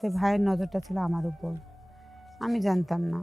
তো ভাইয়ের নজরটা ছিল আমার উপর। আমি জানতাম না।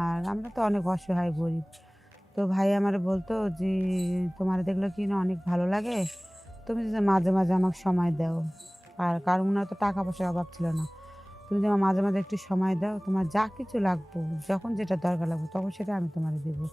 আর আমরা তো অনেক অসহায় গরিব। তো ভাই আমার বলতো যে, তোমার দেখল কি না অনেক ভালো লাগে? তুমি যদি মাঝে মাঝে আমাকে সময় দাও। আর কারণ ওনার তো টাকা পয়সার অভাব ছিল না। তুমি যদি আমার মাঝে মাঝে একটু সময় দাও, তোমার যা কিছু লাগবো, যখন যেটা দরকার লাগবে, তখন সেটা আমি তোমার দেবো।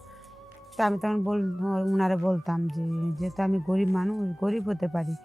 তা আমি তখন বল, ওনারে বলতাম যে, যেহেতু আমি গরিব মানুষ, গরিব হতে পারি,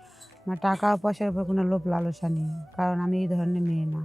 আমার টাকা পয়সার উপর কোনো লোভ লালসা নেই, কারণ আমি এই ধরনের মেয়ে না।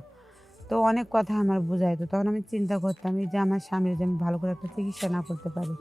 তো অনেক কথা আমার বোঝাইতো তখন আমি চিন্তা করতাম যে আমার স্বামীর যে আমি ভালো করে একটা চিকিৎসা না করতে পারি,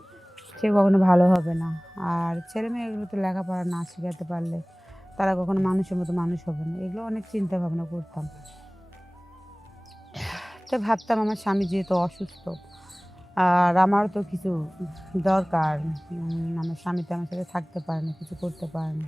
সে কখনো ভালো হবে না। আর ছেলে মেয়েগুলো তো লেখাপড়া না শেখাতে পারলে তারা কখনো মানুষের মতো মানুষ হবে না। এগুলো অনেক চিন্তা ভাবনা করতাম। তো ভাবতাম আমার স্বামী যেহেতু অসুস্থ, আর আমারও তো কিছু দরকার। আমার স্বামী তো আমার সাথে থাকতে পারে না, কিছু করতে পারে না।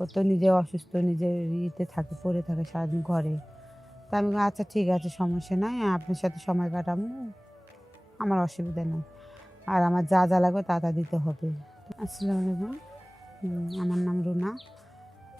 ও তো নিজে অসুস্থ, নিজের ইয়েতে থাকে, পড়ে থাকে সারাদিন ঘরে। তা আমি আচ্ছা ঠিক আছে, সমস্যা নাই, আপনার সাথে সময় কাটাবো, আমার অসুবিধা নেই। আর আমার যা যা লাগবে তা তা দিতে হবে। আসসালামু আলাইকুম। আমার নাম রুনা।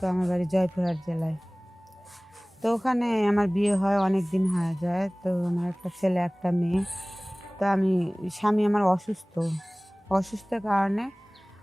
তো আমার বাড়ি জয়পুরহাট জেলায়। তো ওখানে আমার বিয়ে হয় অনেক দিন হয়ে যায়। তো আমার একটা ছেলে, একটা মেয়ে। তো আমি, স্বামী আমার অসুস্থ। অসুস্থের কারণে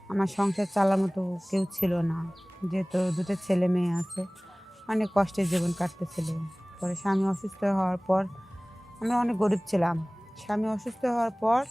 আমার সংসার চালার মতো কেউ ছিল না। যেহেতু দুটো ছেলে মেয়ে আছে, অনেক কষ্টের জীবন কাটতেছিল। পরে স্বামী অসুস্থ হওয়ার পর আমরা অনেক গরিব ছিলাম। স্বামী অসুস্থ হওয়ার পর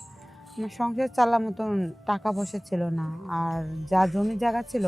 আমার সংসার চালার মতন টাকা পয়সা ছিল না। আর যা জমি জায়গা ছিল,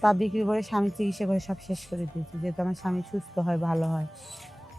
তা বিক্রি করে স্বামী চিকিৎসা করে সব শেষ করে দিয়েছি। যেহেতু আমার স্বামী সুস্থ হয়, ভালো হয়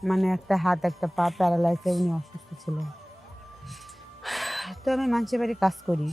মানে একটা হাত, একটা পা প্যারালাইসে উনি অসুস্থ ছিল। তো আমি মানুষের বাড়ি কাজ করি।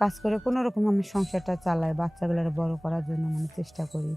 কাজ করে কোনো রকম আমি সংসারটা চালাই বাচ্চাগুলোর বড় করার জন্য মানে চেষ্টা করি।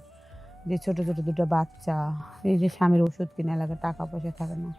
যে ছোট ছোট দুটো বাচ্চা, এই যে স্বামীর ওষুধ কিনে লাগে টাকা পয়সা থাকে না।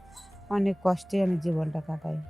অনেক কষ্টে আমি জীবনটা কাটাই।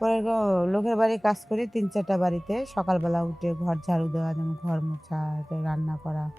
পরে লোকের বাড়ি কাজ করি, তিন চারটা বাড়িতে। সকালবেলা উঠে ঘর ঝাড়ু দেওয়া, যেমন ঘর মোছা রান্না করা,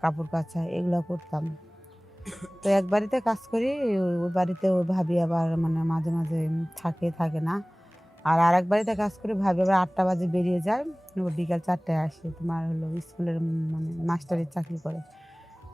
কাপড় কাচা, এগুলো করতাম। তো এক বাড়িতে কাজ করি, ওই- বাড়িতে ওই ভাবি আবার মানে মাঝে মাঝে থাকে থাকে না। আর আরেক বাড়িতে কাজ করে, ভাবি আবার আটটা বাজে বেরিয়ে যায়। বিকাল চারটায় আসে, তোমার হলো স্কুলের মানে মাস্টারের চাকরি করে।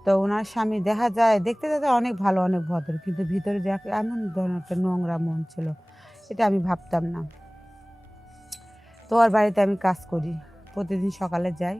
তো ওনার স্বামী দেখা যায়, দেখতে দেখতে অনেক ভালো, অনেক ভদ্র, কিন্তু ভিতরে যে এমন ধরনের একটা নোংরা মন ছিল, এটা আমি ভাবতাম না। তো ওর বাড়িতে আমি কাজ করি, প্রতিদিন সকালে যাই,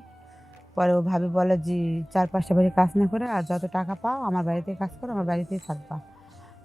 পরে ও ভাবি বলে যে, চার পাঁচটা বাড়ি কাজ না করে, আর যত টাকা পাও, আমার বাড়িতে কাজ করো, আমার বাড়িতেই থাকবা।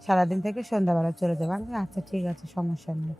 সারাদিন থেকে সন্ধ্যাবেলা চলে যাব। আমি আচ্ছা ঠিক আছে, সমস্যা নেই।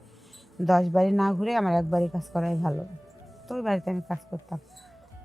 দশ বাড়ি না ঘুরে আমার এক বাড়ি কাজ করাই ভালো। তো ওই বাড়িতে আমি কাজ করতাম।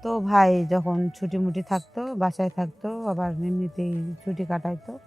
তো ভাই যখন ছুটি মুটি থাকতো, বাসায় থাকতো, আবার এমনিতেই ছুটি কাটাইতো।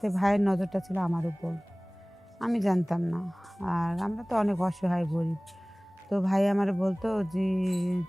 তো ভাইয়ের নজরটা ছিল আমার উপর। আমি জানতাম না। আর আমরা তো অনেক অসহায় গরিব। তো ভাই আমার বলতো যে,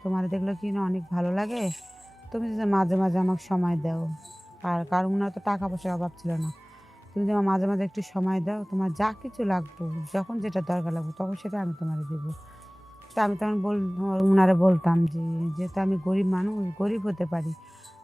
তোমার দেখল কি না অনেক ভালো লাগে? তুমি যদি মাঝে মাঝে আমাকে সময় দাও। আর কারণ ওনার তো টাকা পয়সার অভাব ছিল না। তুমি যদি আমার মাঝে মাঝে একটু সময় দাও, তোমার যা কিছু লাগবো, যখন যেটা দরকার লাগবে, তখন সেটা আমি তোমার দেবো। তা আমি তখন বল, ওনারে বলতাম যে, যেহেতু আমি গরিব মানুষ, গরিব হতে পারি,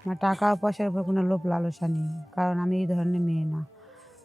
আমার টাকা পয়সার উপর কোনো লোভ লালসা নেই, কারণ আমি এই ধরনের মেয়ে না।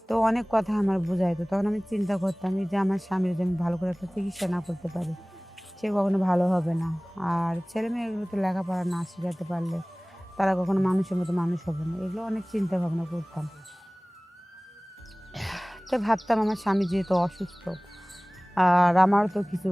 তো অনেক কথা আমার বোঝাইতো, তখন আমি চিন্তা করতাম যে আমার স্বামীর যে আমি ভালো করে একটা চিকিৎসা না করতে পারি, সে কখনো ভালো হবে না। আর ছেলে মেয়েগুলো তো লেখাপড়া না শেখাতে পারলে, তারা কখনো মানুষের মতো মানুষ হবে না, এগুলো অনেক চিন্তা ভাবনা করতাম। তো ভাবতাম আমার স্বামী যেহেতু অসুস্থ আর আমারও তো কিছু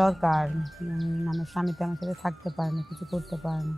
দরকার মানে আমার স্বামী তো আমার সাথে থাকতে পারে না, কিছু করতে পারে না।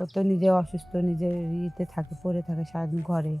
ও তো নিজে অসুস্থ নিজের ইতে থাকে, পড়ে থাকে সারাদিন ঘরে।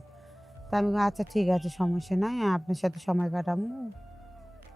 তা আমি আচ্ছা ঠিক আছে, সমস্যা নাই, আপনার সাথে সময় কাটাবো,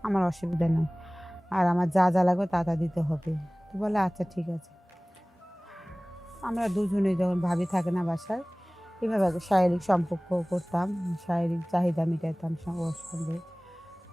আমার অসুবিধা নেই। আর আমার যা যা লাগবে তা তা দিতে হবে। তো বলে আচ্ছা ঠিক আছে। আমরা দুজনে যখন ভাবি থাকে না বাসায়, এভাবে শারীরিক সম্পর্ক করতাম, শারীরিক চাহিদা মেটাইতাম ওর সঙ্গে।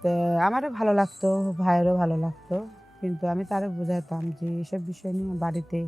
তো আমারও ভালো লাগতো, ভাইয়েরও ভালো লাগতো। কিন্তু আমি তারও বোঝাতাম যে এসব বিষয় নিয়ে বাড়িতে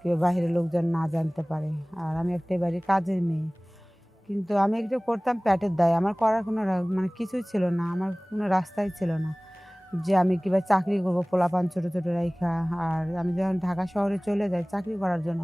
কেউ বাইরের লোকজন না জানতে পারে। আর আমি একটা বাড়ির কাজের মেয়ে। কিন্তু আমি একটু করতাম প্যাটের দায়। আমার করার কোনো মানে কিছুই ছিল না। আমার কোনো রাস্তাই ছিল না যে আমি কিবা চাকরি করব পোলাপান ছোটো ছোটো রাইখা। আর আমি যখন ঢাকা শহরে চলে যাই চাকরি করার জন্য,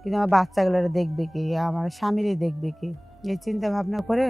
কিন্তু আমার বাচ্চাগুলোর দেখবে কি? আমার স্বামীরই দেখবে কি? এই চিন্তা ভাবনা করে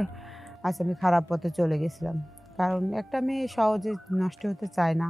আচ্ছা আমি খারাপ পথে চলে গেছিলাম। কারণ একটা মেয়ে সহজে নষ্ট হতে চায় না।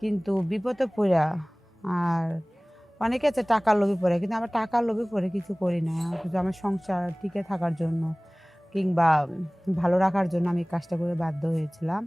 কিন্তু বিপদে পড়া আর অনেকে আছে টাকার লোভে পড়ে, কিন্তু আমার টাকার লোভে পড়ে কিছু করি না। শুধু আমার সংসার টিকে থাকার জন্য কিংবা ভালো রাখার জন্য আমি কাজটা করে বাধ্য হয়েছিলাম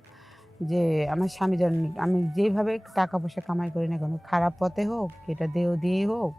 যে আমার স্বামী যেন, আমি যেভাবে টাকা পয়সা কামাই করি না কেন, খারাপ পথে হোক, এটা দেহ দিয়েই হোক,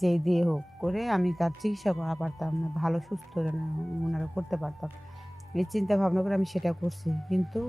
যেই দিয়ে হোক করে আমি তার চিকিৎসা করা পারতাম, ভালো, সুস্থ যেন ওনারা করতে পারতাম। এই চিন্তা ভাবনা করে আমি সেটা করছি। কিন্তু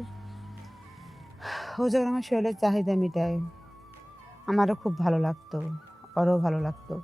ও যখন আমার শরীরের চাহিদা মেটায়, আমারও খুব ভালো লাগতো, ওরও ভালো লাগতো।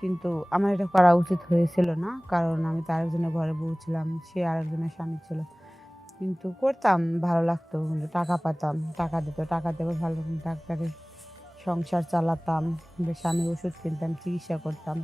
কিন্তু আমার এটা করা উচিত হয়েছিল না, কারণ আমি তো আরেকজনের ঘরে বউ ছিলাম, সে আরেকজনের স্বামী ছিল। কিন্তু করতাম, ভালো লাগতো, কিন্তু টাকা পাতাম, টাকা দিত, টাকা দেবো ভালো রকম ডাক্তারে সংসার চালাতাম স্বামীর ওষুধ কিনতাম, চিকিৎসা করতাম।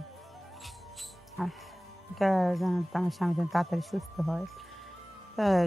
আর এটা যেন আমার স্বামী যেন তাড়াতাড়ি সুস্থ হয়।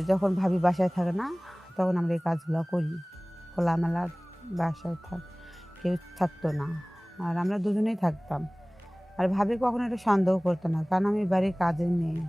যখন ভাবি বাসায় থাকে না, তখন আমরা এই কাজগুলো করি। খোলামেলা বাসায় থাক কেউ থাকতো না। আর আমরা দুজনেই থাকতাম। আর ভাবি কখনো এটা সন্দেহ করতো না, কারণ আমি বাড়ির কাজের মেয়ে।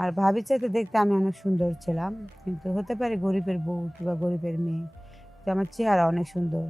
আর ভাবি চাইতে দেখতে আমি অনেক সুন্দর ছিলাম, কিন্তু হতে পারে গরিবের বউ কিংবা গরিবের মেয়ে যে আমার চেহারা অনেক সুন্দর।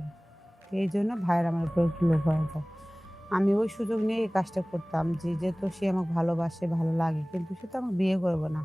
এই জন্য ভাইয়ের আমার উপর একটু লোভ হয়ে যায়। আমি ওই সুযোগ নিয়ে এই কাজটা করতাম যে, যেহেতু সে আমাকে ভালোবাসে, ভালো লাগে, কিন্তু সে তো আমাকে বিয়ে করব না।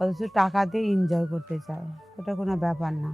অথচ টাকা দিয়ে এনজয় করতে চায়। ওটা কোনো ব্যাপার না।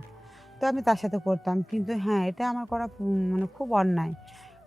তো আমি তার সাথে করতাম। কিন্তু হ্যাঁ এটা আমার করা মানে খুব অন্যায়।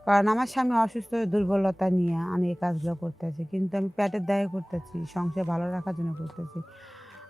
কারণ আমার স্বামী অসুস্থ, দুর্বলতা নিয়ে আমি এই কাজগুলো করতেছি কিন্তু আমি পেটের দায়ে করতেছি, সংসার ভালো রাখার জন্য করতেছি।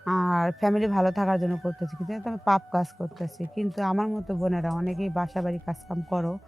আর ফ্যামিলি ভালো থাকার জন্য করতেছি। কিন্তু আমি পাপ কাজ করতেছি। কিন্তু আমার মতো বোনেরা অনেকেই বাসা বাড়ি কাজকাম করো।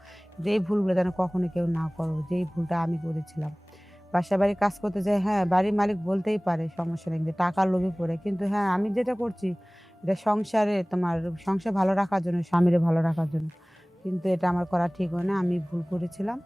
যেই ভুলগুলো যেন কখনো কেউ না করো। যেই ভুলটা আমি করেছিলাম। বাসা বাড়ি কাজ করতে যাই হ্যাঁ বাড়ির মালিক বলতেই পারে, সমস্যা নেই টাকার লোভে পড়ে। কিন্তু হ্যাঁ আমি যেটা করছি, এটা সংসারে তোমার সংসার ভালো রাখার জন্য, স্বামীরে ভালো রাখার জন্য। কিন্তু এটা আমার করা ঠিক হয় না, আমি ভুল করেছিলাম।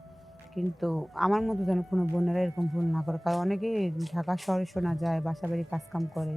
কিন্তু আমার মতো যেন কোনো বোনেরা এরকম ভুল না করে। কারণ অনেকেই ঢাকা শহরে শোনা যায় বাসা বাড়ি কাজকাম করে,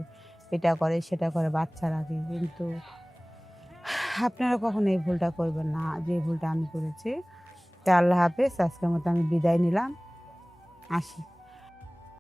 এটা করে, সেটা করে বাচ্চা রাখে কিন্তু আপনারা কখনো এই ভুলটা করবেন না, যে ভুলটা আমি করেছি। তা আল্লাহ হাফেজ, আজকের মতো আমি বিদায় নিলাম। আসি